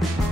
Bye.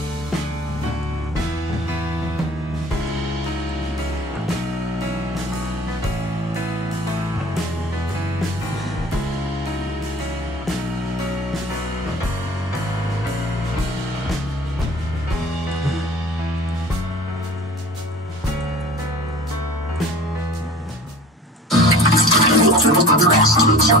Rest in your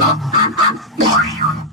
them.